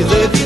de